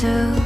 to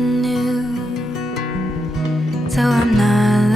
new. So I'm not.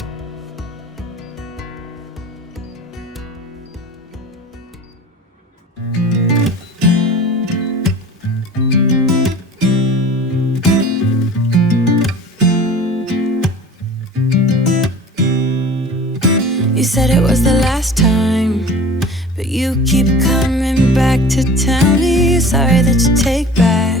said it was the last time, but you keep coming back to tell me sorry that you take back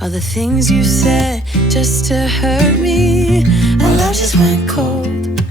all the things you said just to hurt me. My love just went cold,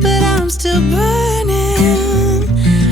but I'm still burning.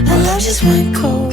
My love just went cold.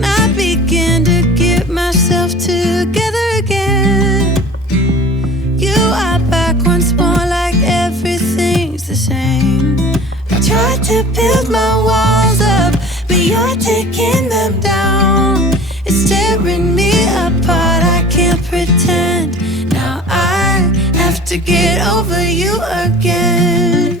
pretend. Now I have to get over you again.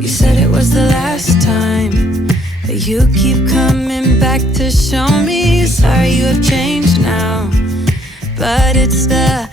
You said it was the last time, but you keep coming back to show me. Sorry you have changed now, but it's the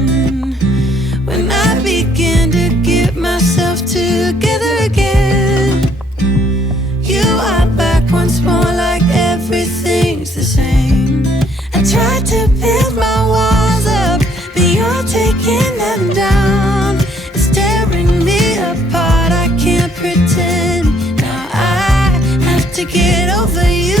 build my walls up, but you're taking them down. It's tearing me apart. I can't pretend. Now I have to get over you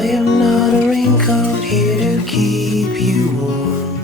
I am not a raincoat here to keep you warm.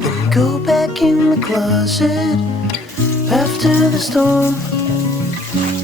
Then go back in the closet after the storm.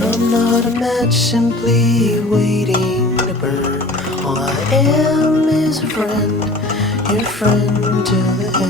I'm not a match simply waiting to burn. All I am is a friend, your friend till the end.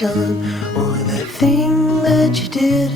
Done or that thing that you did.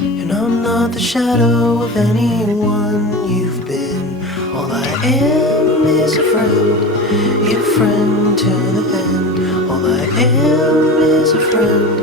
And I'm not the shadow of anyone you've been. All I am is a friend, your friend to the end. All I am is a friend,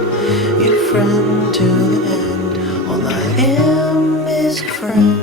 your friend to the end. All I am is a friend,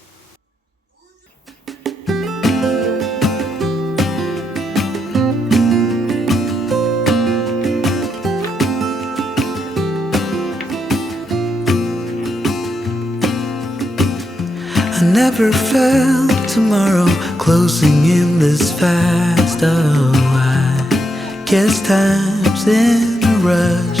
never felt tomorrow closing in this fast. Oh, I guess time's in a rush.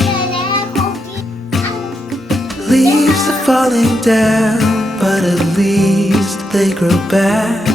Leaves are falling down, but at least they grow back.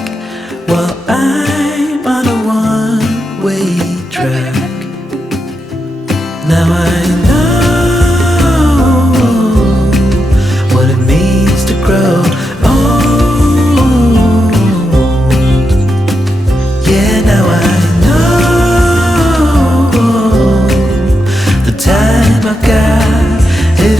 While I'm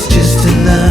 Yeah, it is just enough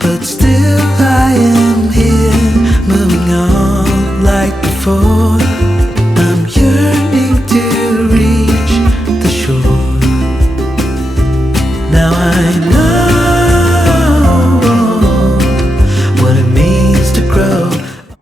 But still I am here, moving on like before.